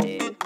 dude.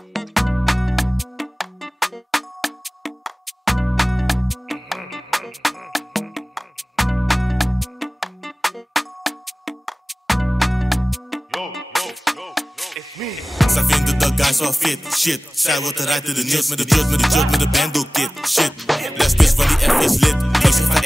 Zij vinden dat guys wel fit, shit. Zij wordt eruit in de nut met de jut, met de jut, met de band ook dit.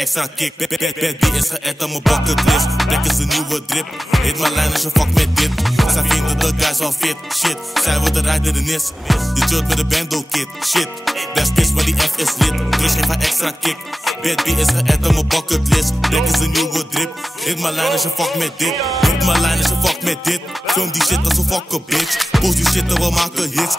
Extra kick. Bad, bad, bad, is geëd aan mijn bucketlist. Black is een nieuwe drip, hit mijn lijn als je fuck met dit. Zij vinden de guys wel fit, shit. Zij wordt eruit in de nis, de jut met de bando kit, shit. Best is van die F is lid, dus geef haar extra kick. Bad B is geëd aan mijn bucketlist. Black is een nieuwe drip, hit mijn lijn als je fuck met dit. Hit mijn lijn als je fuck met dit. Film die shit als een fucking bitch. Post die shit en we maken hits.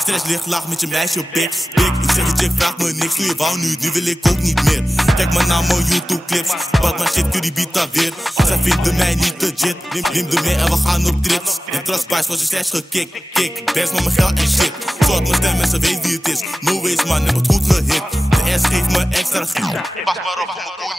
Stress ligt laag met je meisje pik. Pik, ik zeg je chick, vraag me niks. Doe je wou nu, nu wil ik ook niet meer. Kijk maar naar mijn YouTube clips. Bad mijn shit, kun die beat daar weer. Zij vinden mij niet legit. Neem, neem de mee en we gaan op trips. In Trustbuys was je slash gekick. Kick, dance met mijn geld en shit. Zorg mijn stem en ze weet wie het is. No ways man, heb het goed gehit. De S geeft me extra giet. Pas maar op voor mijn koe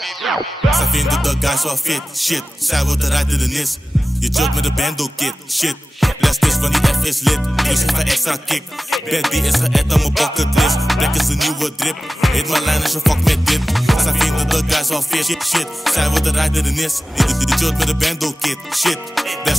niet. Zij vinden de guys wel fit, shit. Zij wordt eruit in de nis. Je chillt met de bando kid, shit. Les is van die F is lid, dus geef een extra kick. Bad is geëd aan mijn bucketlist. Black is een nieuwe drip, hit mijn lijn als je fuck met dit. Zij vinden de guys wel fit, shit, shit. Zij wordt eruit in de nis. Die, die, die chillt met de bando kid, shit.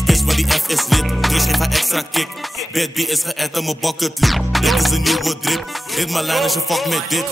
Is van die F is lid, dus geef een extra kick. Bad is geëd aan mijn bucketlist. Black is een nieuwe drip, hit mijn lijn als je fuck met dit.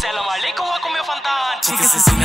Salam alaikum, waar kom je vandaan?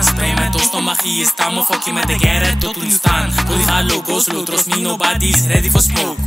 Spray met ons, dan mag je hier staan Me fuck je met de guerra tot toen staan. Poliga logos, lotros, me nobody's ready for smoke.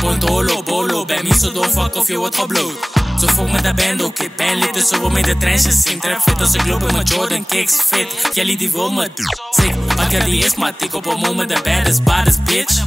Pontolo, bolo, bij me zo don't fuck of je wordt gebloot. Zo fuck met de bando, kid Ben lid tussen we met de trenches in. Trap fit als ik loop in mijn Jordan kicks fit. Jelly die wil me Sick, wat ja die is maar tik op een moment de baddest, baddest bitch.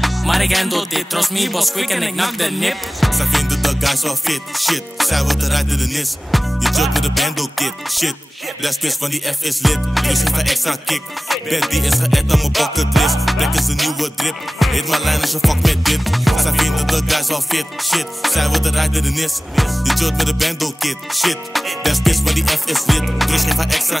Maar ik handle dit, trust me, boss quick en ik nak de nip. Zij vinden de guys wel fit, shit. Zij wordt eruit in de nis. Je chillt met de bando kid, shit. Les is van die F is lid, dus geef extra kick. Bad B is geëd aan mijn bucketlist. Black is een nieuwe drip, hit mijn lijn als je fuck met dit. Zij vinden de guys wel fit, shit. Zij wordt eruit in de nis. Je chillt met de bando kid, shit. Les is van die F is lid, dus geef een extra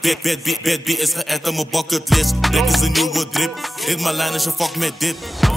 kick. Bad B, bad B is geëd aan mijn bucketlist. Black is een nieuwe drip, hit mijn lijn als je fuck met dit.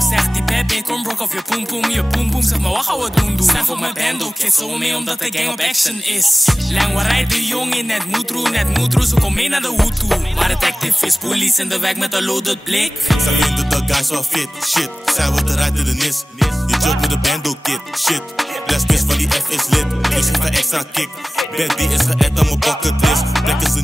Zeg die baby, kom brok of je poem poem, je poem poem Zeg maar wat gaan we doen doen Zijn voor mijn bando, kids zo mee omdat de gang op action is Lang we rijden jong in het moedroe, net moedroe Zo kom mee naar de hoed toe Waar het active is, police in de weg met een loaded blik Zij vinden de guys wel fit, shit. Zij wordt eruit in de nis. Je chillt met de bando kid, shit. Les van die F is lid, dus geef een extra kick. Bad B is geëd aan mijn bucketlist. Black is een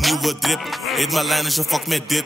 nieuwe drip, hit mijn lijn als je fuck met dit.